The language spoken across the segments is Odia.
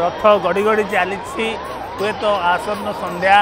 ରଥ ଗଡ଼ି ଗଡ଼ି ଚାଲିଛି। ହୁଏତ ଆସନ୍ନ ସନ୍ଧ୍ୟା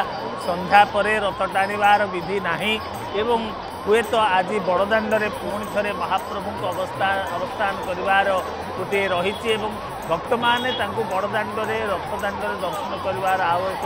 ସନ୍ଧ୍ୟା ପରେ ରଥ ଟାଣିବାର ବିଧି ନାହିଁ ଏବଂ ହୁଏତ ଆଜି ବଡ଼ଦାଣ୍ଡରେ ପୁଣି ଥରେ ମହାପ୍ରଭୁଙ୍କ ଅବସ୍ଥା ଅବସ୍ଥାନ କରିବାର ଗୋଟିଏ ରହିଛି ଏବଂ ଭକ୍ତମାନେ ତାଙ୍କୁ ବଡ଼ଦାଣ୍ଡରେ ରଥଦାଣ୍ଡରେ ଦର୍ଶନ କରିବାର ଆଉ ଏକ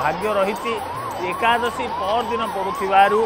ଭାଗ୍ୟ ରହିଛି। ଏକାଦଶୀ ପରଦିନ ପଡ଼ୁଥିବାରୁ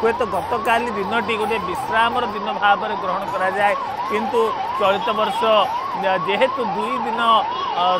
ହୁଏତ ଗତକାଲି ଦିନଟି ଗୋଟିଏ ବିଶ୍ରାମର ଦିନ ଭାବରେ ଗ୍ରହଣ କରାଯାଏ। କିନ୍ତୁ ଚଳିତ ବର୍ଷ ଯେହେତୁ ଦୁଇ ଦିନ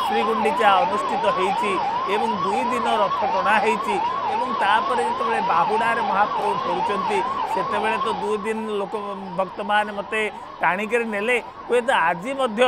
ଶ୍ରୀଗୁଣ୍ଡିଚା ଅନୁଷ୍ଠିତ ହେଇଛି ଏବଂ ଦୁଇ ଦିନ ରଥ ଟଣା ହେଇଛି ଏବଂ ତାପରେ ଯେତେବେଳେ ବାହୁଡ଼ାରେ ମହାପ୍ରଭୁ ଫେରୁଛନ୍ତି ସେତେବେଳେ ତ ଦୁଇ ଦିନ ଲୋକ ଭକ୍ତମାନେ ମୋତେ ଟାଣିକରି ନେଲେ। ହୁଏତ ଆଜି ମଧ୍ୟ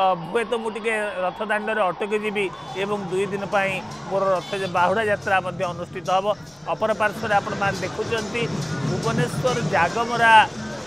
ଅ, ହୁଏତ ମୁଁ ଟିକେ ରଥ ଦାଣ୍ଡରେ ଅଟକି ଯିବି ଏବଂ ଦୁଇ ଦିନ ପାଇଁ ମୋର ରଥ ବାହୁଡ଼ା ଯାତ୍ରା ମଧ୍ୟ ଅନୁଷ୍ଠିତ ହେବ। ଅପର ପାର୍ଶ୍ୱରେ ଆପଣମାନେ ଦେଖୁଛନ୍ତି ଭୁବନେଶ୍ୱର ଜାଗମରା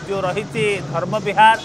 ଯେଉଁ ରହିଛି ଧର୍ମବିହାର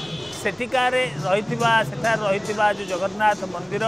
ସେଠିକାରେ ରହିଥିବା ସେଠାରେ ରହିଥିବା ଯେଉଁ ଜଗନ୍ନାଥ ମନ୍ଦିର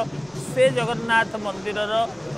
ସେ ଜଗନ୍ନାଥ ମନ୍ଦିରର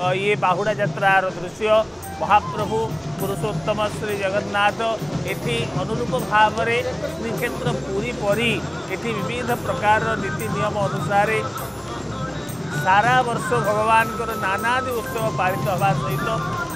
ଅ, ଇଏ ବାହୁଡ଼ା ଯାତ୍ରାର ଦୃଶ୍ୟ ମହାପ୍ରଭୁ ପୁରୁଷୋତ୍ତମ ଶ୍ରୀ ଜଗନ୍ନାଥ ଏଠି ଅନୁରୂପ ଭାବରେ ଶ୍ରୀକ୍ଷେତ୍ର ପୁରୀ ପରି ଏଠି ବିବିଧ ପ୍ରକାରର ନୀତି ନିୟମ ଅନୁସାରେ ସାରା ବର୍ଷ ଭଗବାନଙ୍କର ନାନାଦି ଉତ୍ସବ ପାଳିତ ହେବା ସହିତ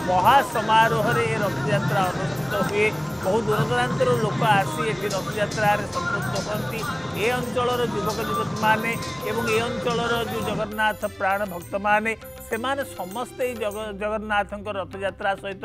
ମହାସମାରୋହରେ ଏ ରଥଯାତ୍ରା ଅନୁଷ୍ଠିତ ହୁଏ। ବହୁ ଦୂରଦୂରାନ୍ତରୁ ଲୋକ ଆସି ଏଠି ରଥଯାତ୍ରାରେ ସମ୍ପୃକ୍ତ ହୁଅନ୍ତି। ଏ ଅଞ୍ଚଳର ଯୁବକ ଯୁବତୀମାନେ ଏବଂ ଏ ଅଞ୍ଚଳର ଯେଉଁ ଜଗନ୍ନାଥ ପ୍ରାଣ ଭକ୍ତମାନେ ସେମାନେ ସମସ୍ତେ ଏଇ ଜଗ ଜଗନ୍ନାଥଙ୍କ ରଥଯାତ୍ରା ସହିତ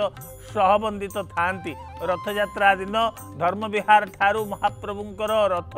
ସହବନ୍ଧିତ ଥାଆନ୍ତି। ରଥଯାତ୍ରା ଦିନ ଧର୍ମବିହାର ଠାରୁ ମହାପ୍ରଭୁଙ୍କର ରଥ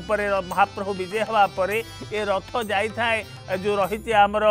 ଉପରେ ମହାପ୍ରଭୁ ବିଜେ ହେବା ପରେ ଏ ରଥ ଯାଇଥାଏ। ଯେଉଁ ରହିଛି ଆମର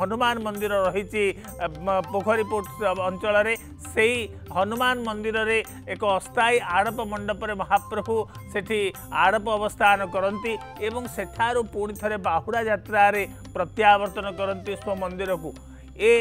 ହନୁମାନ ମନ୍ଦିର ରହିଛି ପୋଖରୀପୁଟ ଅଞ୍ଚଳରେ। ସେଇ ହନୁମାନ ମନ୍ଦିରରେ ଏକ ଅସ୍ଥାୟୀ ଆଡ଼ପ ମଣ୍ଡପରେ ମହାପ୍ରଭୁ ସେଠି ଆଡ଼ପ ଅବସ୍ଥାନ କରନ୍ତି ଏବଂ ସେଠାରୁ ପୁଣି ଥରେ ବାହୁଡ଼ା ଯାତ୍ରାରେ ପ୍ରତ୍ୟାବର୍ତ୍ତନ କରନ୍ତି ସ୍ୱମନ୍ଦିରକୁ ଏ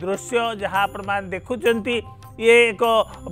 ଦୃଶ୍ୟ ଯାହା ଆପଣମାନେ ଦେଖୁଛନ୍ତି ଇଏ ଏକ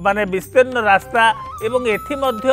ମାନେ ବିସ୍ତୀର୍ଣ୍ଣ ରାସ୍ତା ଏବଂ ଏଠି ମଧ୍ୟ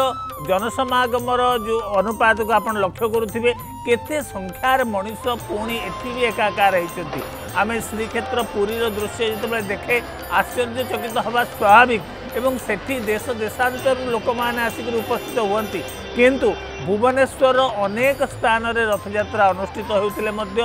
ଜନସମାଗମର ଯେଉଁ ଅନୁପାତକୁ ଆପଣ ଲକ୍ଷ୍ୟ କରୁଥିବେ କେତେ ସଂଖ୍ୟାରେ ମଣିଷ ପୁଣି ଏଠି ବି ଏକାକାର ହେଇଛନ୍ତି ଆମେ ଶ୍ରୀକ୍ଷେତ୍ର ପୁରୀର ଦୃଶ୍ୟ ଯେତେବେଳେ ଦେଖେ ଆଶ୍ଚର୍ଯ୍ୟଚକିତ ହେବା ସ୍ୱାଭାବିକ ଏବଂ ସେଠି ଦେଶ ଦେଶାନ୍ତରରୁ ଲୋକମାନେ ଆସିକରି ଉପସ୍ଥିତ ହୁଅନ୍ତି। କିନ୍ତୁ ଭୁବନେଶ୍ୱରର ଅନେକ ସ୍ଥାନରେ ରଥଯାତ୍ରା ଅନୁଷ୍ଠିତ ହେଉଥିଲେ ମଧ୍ୟ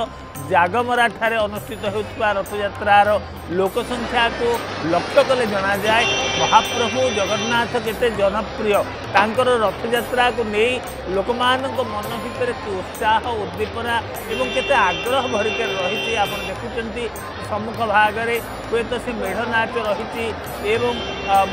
ଜାଗମରାଠାରେ ଅନୁଷ୍ଠିତ ହେଉଥିବା ରଥଯାତ୍ରାର ଲୋକ ସଂଖ୍ୟାକୁ ଲକ୍ଷ୍ୟ କଲେ ଜଣାଯାଏ ମହାପ୍ରଭୁ ଜଗନ୍ନାଥ କେତେ ଜନପ୍ରିୟ। ତାଙ୍କର ରଥଯାତ୍ରାକୁ ନେଇ ଲୋକମାନଙ୍କ ମନ ଭିତରେ କି ଉତ୍ସାହ ଉଦ୍ଦୀପନା ଏବଂ କେତେ ଆଗ୍ରହ ଭରିକରି ରହିଛି ଆପଣ ଦେଖୁଛନ୍ତି ସମ୍ମୁଖ ଭାଗରେ ହୁଏତ ସେ ମେଢ଼ ନାଚ ରହିଛି ଏବଂ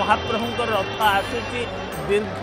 ମହାପ୍ରଭୁଙ୍କର ରଥ ଆସୁଛି। দীর্ঘ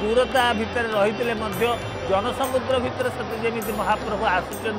দূরতা ভিতরে রহিলে মধ্যে জনসমুদ্র ভিতরে সত্যি যেমি মহাপ্রভু আসুচার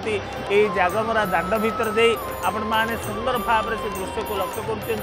এই জাগমরা দাণ্ড ভিতরে দিয়ে আপন মানে সুন্দর ভাবে সে দৃশ্যকে লক্ষ্য করছেন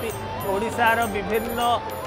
ওড়শার বিভিন্ন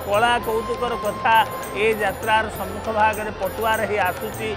কলা কৌতুকর কথা এই যাত্রার সম্মুখ ভাগে পটুয়ার হয়ে আসুচি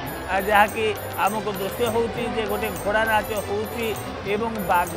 যাকি আমক দৃশ্য হচ্ছে যে গোটে ঘোড়া নাচ হচ্ছে এবং বাঘ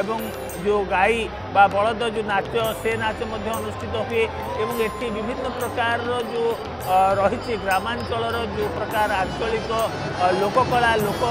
এবং যে গাই বা বলদ যে নাচ সে নাচ অনুষ্ঠিত হুয়ে এবং এটি বিভিন্ন প্রকার ଯେଉଁ ଅ, ରହିଛି ଗ୍ରାମାଞ୍ଚଳର ଯେଉଁ ପ୍ରକାର ଆଞ୍ଚଳିକ ଅ, ଲୋକକଳା ଲୋକ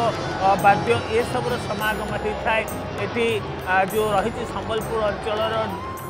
ଅ, ବାଦ୍ୟ ଏସବୁର ସମାଗମ ହୋଇଥାଏ ଏଠି ଆ, ଯେଉଁ ରହିଛି ସମ୍ବଲପୁର ଅଞ୍ଚଳର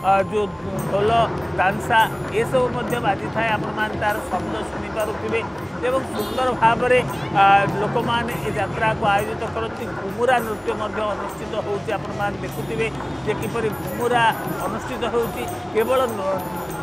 ଅ, ଯେଉଁ ଢୋଲ ତାନ୍ସା ଏସବୁ ମଧ୍ୟ ବାଜିଥାଏ ଆପଣମାନେ ତା'ର ଶବ୍ଦ ଶୁଣିପାରୁଥିବେ ଏବଂ ସୁନ୍ଦର ଭାବରେ ଆ, ଲୋକମାନେ ଏ ଯାତ୍ରାକୁ ଆୟୋଜିତ କରନ୍ତି ଘୁମୁରା ନୃତ୍ୟ ମଧ୍ୟ ଅନୁଷ୍ଠିତ ହେଉଛି ଆପଣମାନେ ଦେଖୁଥିବେ ଯେ କିପରି ଘୁମୁରା ଅନୁଷ୍ଠିତ ହେଉଛି କେବଳ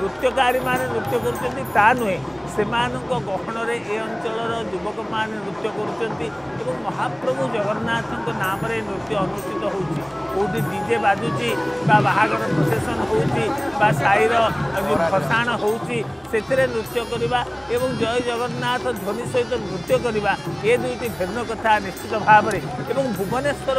નૃત્યકારી મારે નૃત્ય કરતી તાન હોય ସେମାନଙ୍କ ଗହଣରେ ଏ ଅଞ୍ଚଳର ଯୁବକମାନେ ନୃତ୍ୟ କରୁଛନ୍ତି ଏବଂ ମହାପ୍ରଭୁ ଜଗନ୍ନାଥଙ୍କ ନାମରେ ନୃତ୍ୟ ଅନୁଷ୍ଠିତ ହେଉଛି। କେଉଁଠି ଡିଜେ ବାଜୁଛି ବା ବାହାଘର ପ୍ରସେସନ୍ ହେଉଛି ବା ସାହିର ଯେଉଁ ଭସାଣ ହେଉଛି ସେଥିରେ ନୃତ୍ୟ କରିବା ଏବଂ ଜୟ ଜଗନ୍ନାଥ ଧ୍ୱନି ସହିତ ନୃତ୍ୟ କରିବା ଏ ଦୁଇଟି ଭିନ୍ନ କଥା ନିଶ୍ଚିତ ଭାବରେ। ଏବଂ ଭୁବନେଶ୍ୱର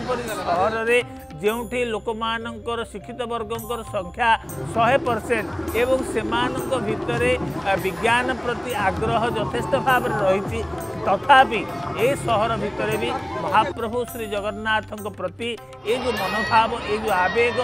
ପରି ସହରରେ ଯେଉଁଠି ଲୋକମାନଙ୍କର ଶିକ୍ଷିତ ବର୍ଗଙ୍କର ସଂଖ୍ୟା ଶହେ ପରସେଣ୍ଟ ଏବଂ ସେମାନଙ୍କ ଭିତରେ ବିଜ୍ଞାନ ପ୍ରତି ଆଗ୍ରହ ଯଥେଷ୍ଟ ଭାବରେ ରହିଛି। ତଥାପି ଏ ସହର ଭିତରେ ବି ମହାପ୍ରଭୁ ଶ୍ରୀ ଜଗନ୍ନାଥଙ୍କ ପ୍ରତି ଏ ଯେଉଁ ମନୋଭାବ ଏ ଯେଉଁ ଆବେଗ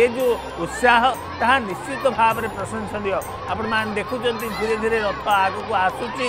ଏ ଯେଉଁ ଉତ୍ସାହ ତାହା ନିଶ୍ଚିତ ଭାବରେ ପ୍ରଶଂସନୀୟ। ଆପଣମାନେ ଦେଖୁଛନ୍ତି ଧୀରେ ଧୀରେ ରଥ ଆଗକୁ ଆସୁଛି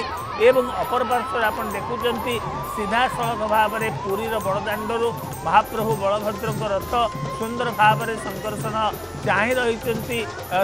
ଏବଂ ଅପର ପାର୍ଶ୍ୱରେ ଆପଣ ଦେଖୁଛନ୍ତି ସିଧାସଳଖ ଭାବରେ ପୁରୀର ବଡ଼ଦାଣ୍ଡରୁ ମହାପ୍ରଭୁ ବଳଭଦ୍ରଙ୍କ ରଥ ସୁନ୍ଦର ଭାବରେ ସଂକର୍ଷଣ ଚାହିଁ ରହିଛନ୍ତି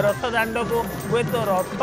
ରଥ ଦାଣ୍ଡକୁ ହୁଏତ ରଥ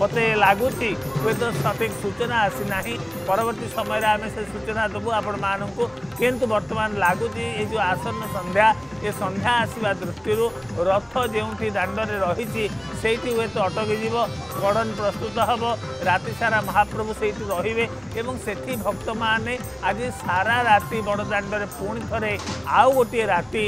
ମୋତେ ଲାଗୁଛି ହୁଏତ ସଠିକ୍ ସୂଚନା ଆସିନାହିଁ ପରବର୍ତ୍ତୀ ସମୟରେ ଆମେ ସେ ସୂଚନା ଦେବୁ ଆପଣମାନଙ୍କୁ କିନ୍ତୁ ବର୍ତ୍ତମାନ ଲାଗୁଛି ଏ ଯେଉଁ ଆସନ୍ନ ସନ୍ଧ୍ୟା ଏ ସନ୍ଧ୍ୟା ଆସିବା ଦୃଷ୍ଟିରୁ ରଥ ଯେଉଁଠି ଦାଣ୍ଡରେ ରହିଛି ସେଇଠି ହୁଏତ ଅଟକିଯିବ ଗଡ଼ନ ପ୍ରସ୍ତୁତ ହେବ ରାତି ସାରା ମହାପ୍ରଭୁ ସେଇଠି ରହିବେ ଏବଂ ସେଠି ଭକ୍ତମାନେ ଆଜି ସାରା ରାତି ବଡ଼ ଦାଣ୍ଡରେ ପୁଣି ଥରେ ଆଉ ଗୋଟିଏ ରାତି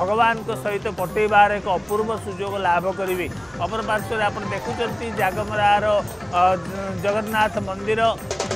ଭଗବାନଙ୍କ ସହିତ କଟେଇବାର ଏକ ଅପୂର୍ବ ସୁଯୋଗ ଲାଭ କରିବେ। ଅପର ପାର୍ଶ୍ୱରେ ଆପଣ ଦେଖୁଛନ୍ତି ଜାଗମରାର ଅ, ଜ- ଜଗନ୍ନାଥ ମନ୍ଦିର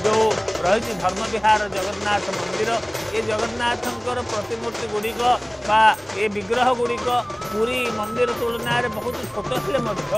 ଯେଉଁ ରହିଛି ଧର୍ମବିହାର ଜଗନ୍ନାଥ ମନ୍ଦିର ଏ ଜଗନ୍ନାଥଙ୍କର ପ୍ରତିମୂର୍ତ୍ତି ଗୁଡ଼ିକ ବା ଏ ବିଗ୍ରହ ଗୁଡ଼ିକ ପୁରୀ ମନ୍ଦିର ତୁଳନାରେ ବହୁତ ଛୋଟ ଥିଲେ ମଧ୍ୟ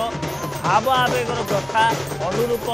ଭାବ ଆବେଗର କଥା ଅନୁରୂପ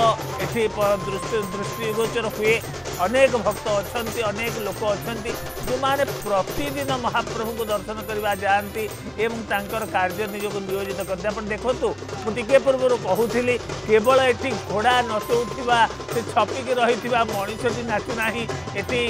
ଏଠି ଦୃଷ୍ଟି ଦୃଷ୍ଟିଗୋଚର ହୁଏ। ଅନେକ ଭକ୍ତ ଅଛନ୍ତି ଅନେକ ଲୋକ ଅଛନ୍ତି ଯେଉଁମାନେ ପ୍ରତିଦିନ ମହାପ୍ରଭୁଙ୍କୁ ଦର୍ଶନ କରିବା ଯାଆନ୍ତି ଏବଂ ତାଙ୍କର କାର୍ଯ୍ୟ ନିଜକୁ ନିୟୋଜିତ କରନ୍ତି ଆପଣ ଦେଖନ୍ତୁ ମୁଁ ଟିକେ ପୂର୍ବରୁ କହୁଥିଲି କେବଳ ଏଠି ଘୋଡ଼ା ନଚଉଥିବା ସେ ଛପିକି ରହିଥିବା ମଣିଷଟି ନାଚୁନାହିଁ ଏଠି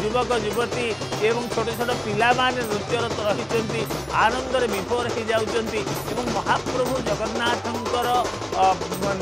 ଯୁବକ ଯୁବତୀ ଏବଂ ଛୋଟ ଛୋଟ ପିଲାମାନେ ନୃତ୍ୟରତ ରହିଛନ୍ତି ଆନନ୍ଦରେ ବିଭୋର ହେଇଯାଉଛନ୍ତି ଏବଂ ମହାପ୍ରଭୁ ଜଗନ୍ନାଥଙ୍କର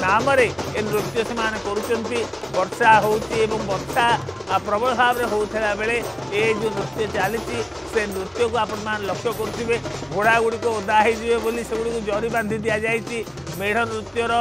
ନାମରେ ଏ ନୃତ୍ୟ ସେମାନେ କରୁଛନ୍ତି। ବର୍ଷା ହେଉଛି ଏବଂ ଆ, ପ୍ରବଳ ଭାବରେ ହେଉଥିଲା ବେଳେ ଏ ଯେଉଁ ନୃତ୍ୟ ଚାଲିଛି ସେ ନୃତ୍ୟକୁ ଆପଣମାନେ ଲକ୍ଷ୍ୟ କରୁଥିବେ। ଘୋଡ଼ା ଗୁଡ଼ିକ ଓଦା ହେଇଯିବେ ବୋଲି ସେଗୁଡ଼ିକୁ ଜରି ବାନ୍ଧି ଦିଆଯାଇଛି। ମେଢ଼ ନୃତ୍ୟର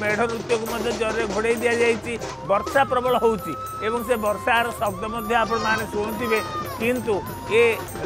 ମେଢ଼ ନୃତ୍ୟକୁ ମଧ୍ୟ ଜରିରେ ଘୋଡ଼େଇ ଦିଆଯାଇଛି। ବର୍ଷା ପ୍ରବଳ ହେଉଛି ଏବଂ ସେ ବର୍ଷାର ଶବ୍ଦ ମଧ୍ୟ ଆପଣମାନେ ଶୁଣୁଥିବେ। କିନ୍ତୁ ଏ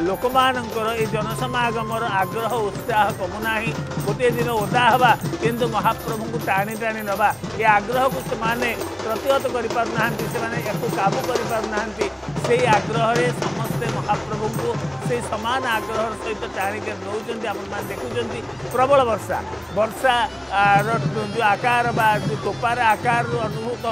ଲୋକମାନଙ୍କର ଏ ଜନସମାଗମର ଆଗ୍ରହ ଉତ୍ସାହ କମୁନାହିଁ ଗୋଟିଏ ଦିନ ଓଦା ହେବା କିନ୍ତୁ ମହାପ୍ରଭୁଙ୍କୁ ଟାଣି ଟାଣି ନେବା। ଏ ଆଗ୍ରହକୁ ସେମାନେ ପ୍ରତିହତ କରିପାରୁନାହାନ୍ତି ସେମାନେ ୟାକୁ କାବୁ କରିପାରୁନାହାନ୍ତି। ସେଇ ଆଗ୍ରହରେ ସମସ୍ତେ ମହାପ୍ରଭୁଙ୍କୁ ସେଇ ସମାନ ଆଗ୍ରହର ସହିତ ଟାଣିକି ନେଉଛନ୍ତି ଆପଣମାନେ ଦେଖୁଛନ୍ତି। ପ୍ରବଳ ବର୍ଷା। ବର୍ଷା ଆ, ର ଯେଉଁ ଆକାର ବା ଯେଉଁ ଟୋପାର ଆକାରରୁ ଅନୁଭୂତ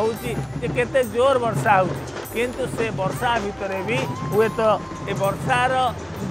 ହେଉଛି ଯେ କେତେ ଜୋର ବର୍ଷା ହେଉଛି। କିନ୍ତୁ ସେ ବର୍ଷା ଭିତରେ ବି ହୁଏତ ଏ ବର୍ଷାର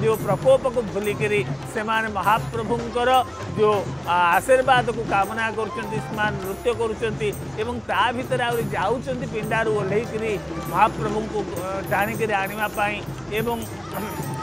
ଯେଉଁ ପ୍ରକୋପକୁ ଭୁଲିକିରି ସେମାନେ ମହାପ୍ରଭୁଙ୍କର ଯେଉଁ ଆ, ଆଶୀର୍ବାଦକୁ କାମନା କରୁଛନ୍ତି ସେମାନେ ନୃତ୍ୟ କରୁଛନ୍ତି ଏବଂ ତା ଭିତରେ ଆହୁରି ଯାଉଛନ୍ତି ପିଣ୍ଡାରୁ ଓହ୍ଲେଇକିରି ମହାପ୍ରଭୁଙ୍କୁ ଅ, ଟାଣିକିରି ଆଣିବା ପାଇଁ ଏବଂ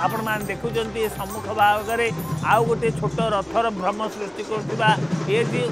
ଆପଣମାନେ ଦେଖୁଛନ୍ତି ସମ୍ମୁଖ ଭାଗରେ ଆଉ ଗୋଟିଏ ଛୋଟ ରଥର ଭ୍ରମ ସୃଷ୍ଟି କରୁଥିବା ଏ ଯେଉଁ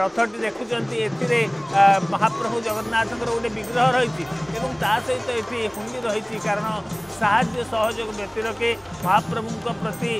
ରଥଟି ଦେଖୁଛନ୍ତି ଏଥିରେ ମହାପ୍ରଭୁ ଜଗନ୍ନାଥଙ୍କର ଗୋଟେ ବିଗ୍ରହ ରହିଛି ଏବଂ ତା ସହିତ ଏଠି ହୁଣ୍ଡି ରହିଛି କାରଣ ସାହାଯ୍ୟ ସହଯୋଗ ବ୍ୟତିରକେ ମହାପ୍ରଭୁଙ୍କ ପ୍ରତି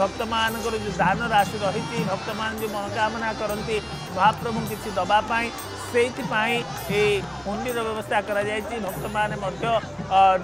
ଭକ୍ତମାନଙ୍କର ଯେଉଁ ଦାନ ରାଶି ରହିଛି ଭକ୍ତମାନେ ଯେଉଁ ମନୋକାମନା କରନ୍ତି ମହାପ୍ରଭୁଙ୍କୁ କିଛି ଦେବା ପାଇଁ ସେଇଥିପାଇଁ ଏଇ ହୁଣ୍ଡିର ବ୍ୟବସ୍ଥା କରାଯାଇଛି। ଭକ୍ତମାନେ ମଧ୍ୟ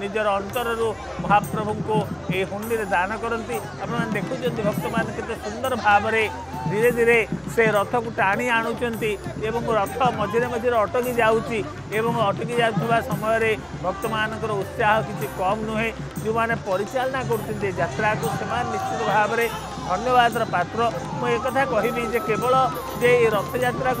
ନିଜର ଅନ୍ତରରୁ ମହାପ୍ରଭୁଙ୍କୁ ଏଇ ହୁଣ୍ଡିରେ ଦାନ କରନ୍ତି। ଆପଣମାନେ ଦେଖୁଛନ୍ତି ଭକ୍ତମାନେ କେତେ ସୁନ୍ଦର ଭାବରେ ଧୀରେ ଧୀରେ ସେ ରଥକୁ ଟାଣି ଆଣୁଛନ୍ତି ଏବଂ ରଥ ମଝିରେ ମଝିରେ ଅଟକି ଯାଉଛି ଏବଂ ଅଟକି ଯାଉଥିବା ସମୟରେ ଭକ୍ତମାନଙ୍କର ଉତ୍ସାହ କିଛି କମ୍ ନୁହେଁ। ଯେଉଁମାନେ ପରିଚାଳନା କରୁଛନ୍ତି ଯାତ୍ରାକୁ ସେମାନେ ନିଶ୍ଚିତ ଭାବରେ ଧନ୍ୟବାଦର ପାତ୍ର। ମୁଁ ଏକଥା କହିବି ଯେ କେବଳ ଯେ ଏ ରଥଯାତ୍ରାକୁ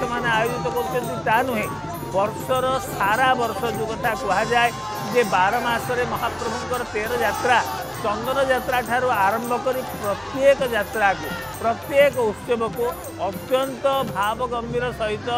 ସେମାନେ ଆୟୋଜିତ କରୁଛନ୍ତି ତା ନୁହେଁ ବର୍ଷର ସାରା ବର୍ଷ ଯେଉଁ କଥା କୁହାଯାଏ ଯେ ବାର ମାସରେ ମହାପ୍ରଭୁଙ୍କର ତେର ଯାତ୍ରା ଚନ୍ଦନ ଯାତ୍ରା ଠାରୁ ଆରମ୍ଭ କରି ପ୍ରତ୍ୟେକ ଯାତ୍ରାକୁ ପ୍ରତ୍ୟେକ ଉତ୍ସବକୁ ଅତ୍ୟନ୍ତ ଭାବ ଗମ୍ଭୀର ସହିତ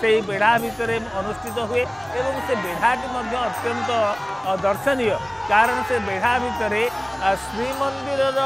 ସେଇ ବେଢ଼ା ଭିତରେ ଅନୁଷ୍ଠିତ ହୁଏ ଏବଂ ସେ ବେଢ଼ାଟି ମଧ୍ୟ ଅତ୍ୟନ୍ତ ଦର୍ଶନୀୟ। କାରଣ ସେ ବେଢ଼ା ଭିତରେ ଶ୍ରୀମନ୍ଦିରର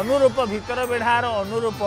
ଅନୁରୂପ ଭିତର ବେଢ଼ାର ଅନୁରୂପ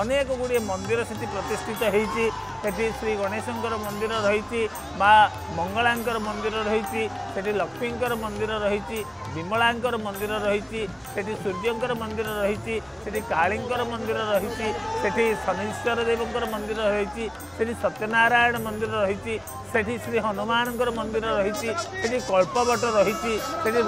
ଅନେକ ଗୁଡ଼ିଏ ମନ୍ଦିର ସେଠି ପ୍ରତିଷ୍ଠିତ ହେଇଛି। ସେଠି ଶ୍ରୀ ଗଣେଶଙ୍କର ମନ୍ଦିର ରହିଛି ମା ମଙ୍ଗଳାଙ୍କର ମନ୍ଦିର ରହିଛି ସେଠି ଲକ୍ଷ୍ମୀଙ୍କର ମନ୍ଦିର ରହିଛି ବିମଳାଙ୍କର ମନ୍ଦିର ରହିଛି ସେଠି ସୂର୍ଯ୍ୟଙ୍କର ମନ୍ଦିର ରହିଛି ସେଠି କାଳୀଙ୍କର ମନ୍ଦିର ରହିଛି ସେଠି ଶନୀଶ୍ୱର ଦେବଙ୍କର ମନ୍ଦିର ରହିଛି ସେଠି ସତ୍ୟନାରାୟଣ ମନ୍ଦିର ରହିଛି ସେଠି ଶ୍ରୀ ହନୁମାନଙ୍କର ମନ୍ଦିର ରହିଛି ସେଠି କଳ୍ପବଟ ରହିଛି ସେଠି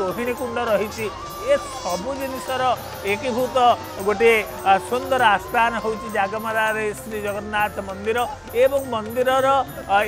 ରୋହିଣୀ କୁଣ୍ଡ ରହିଛି ଏ ସବୁ ଜିନିଷର ଏକୀଭୂତ ଗୋଟିଏ ସୁନ୍ଦର ଆସ୍ଥାନ ହେଉଛି ଜାଗମରାରେ ଶ୍ରୀ ଜଗନ୍ନାଥ ମନ୍ଦିର ଏବଂ ମନ୍ଦିରର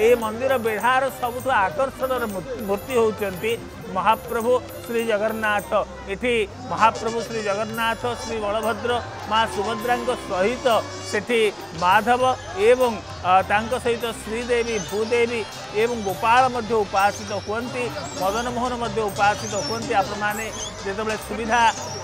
ଏ ମନ୍ଦିର ବେଢ଼ାର ସବୁଠୁ ଆକର୍ଷଣର ମୂର୍ତ୍ତି ହେଉଛନ୍ତି ମହାପ୍ରଭୁ ଶ୍ରୀ ଜଗନ୍ନାଥ ଏଠି ମହାପ୍ରଭୁ ଶ୍ରୀ ଜଗନ୍ନାଥ ଶ୍ରୀ ବଳଭଦ୍ର ମା ସୁଭଦ୍ରାଙ୍କ ସହିତ ସେଠି ମାଧବ ଏବଂ ଆ, ତାଙ୍କ ସହିତ ଶ୍ରୀଦେବୀ ଭୂଦେବୀ ଏବଂ ଗୋପାଳ ମଧ୍ୟ ଉପାସିତ ହୁଅନ୍ତି ମଦନ ମୋହନ ମଧ୍ୟ ଉପାସିତ ହୁଅନ୍ତି। ଆପଣମାନେ ଯେତେବେଳେ ସୁବିଧା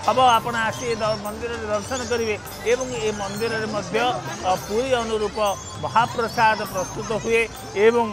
ହେବ ଆପଣ ଆସି ଏ ଦ- ମନ୍ଦିରରେ ଦର୍ଶନ କରିବେ ଏବଂ ଏ ମନ୍ଦିରରେ ମଧ୍ୟ ଅ, ପୁରୀ ଅନୁରୂପ ମହାପ୍ରସାଦ ପ୍ରସ୍ତୁତ ହୁଏ ଏବଂ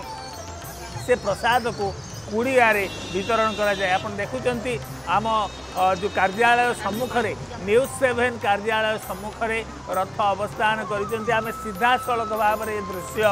ସେ ପ୍ରସାଦକୁ କୁଡ଼ିଆରେ ବିତରଣ କରାଯାଏ। ଆପଣ ଦେଖୁଛନ୍ତି ଆମ ଯେଉଁ କାର୍ଯ୍ୟାଳୟ ସମ୍ମୁଖରେ ନ୍ୟୁଜ୍ ସେଭେନ୍ କାର୍ଯ୍ୟାଳୟ ସମ୍ମୁଖରେ ରଥ ଅବସ୍ଥାନ କରିଛନ୍ତି। ଆମେ ସିଧାସଳଖ ଭାବରେ ଏ ଦୃଶ୍ୟ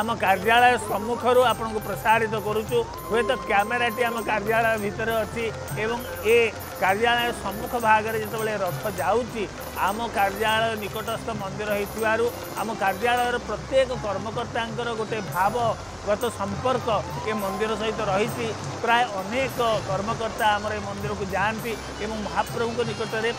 ଆମ କାର୍ଯ୍ୟାଳୟ ସମ୍ମୁଖରୁ ଆପଣଙ୍କୁ ପ୍ରସାରିତ କରୁଛୁ। ହୁଏତ କ୍ୟାମେରାଟି ଆମ କାର୍ଯ୍ୟାଳୟ ଭିତରେ ଅଛି ଏବଂ ଏ କାର୍ଯ୍ୟାଳୟ ସମ୍ମୁଖ ଭାଗରେ ଯେତେବେଳେ ରଥ ଯାଉଛି ଆମ କାର୍ଯ୍ୟାଳୟ ନିକଟସ୍ଥ ମନ୍ଦିର ହେଇଥିବାରୁ ଆମ କାର୍ଯ୍ୟାଳୟର ପ୍ରତ୍ୟେକ କର୍ମକର୍ତ୍ତାଙ୍କର ଗୋଟେ ଭାବଗତ ସମ୍ପର୍କ ଏ ମନ୍ଦିର ସହିତ ରହିଛି। ପ୍ରାୟ ଅନେକ କର୍ମକର୍ତ୍ତା ଆମର ଏ ମନ୍ଦିରକୁ ଯାଆନ୍ତି ଏବଂ ମହାପ୍ରଭୁଙ୍କ ନିକଟରେ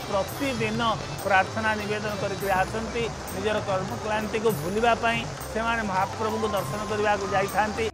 ପ୍ରତିଦିନ ପ୍ରାର୍ଥନା ନିବେଦନ କରିକି ଆସନ୍ତି। ନିଜର କର୍ମକ୍ଳାନ୍ତିକୁ ଭୁଲିବା ପାଇଁ ସେମାନେ ମହାପ୍ରଭୁଙ୍କୁ ଦର୍ଶନ କରିବାକୁ ଯାଇଥାନ୍ତି।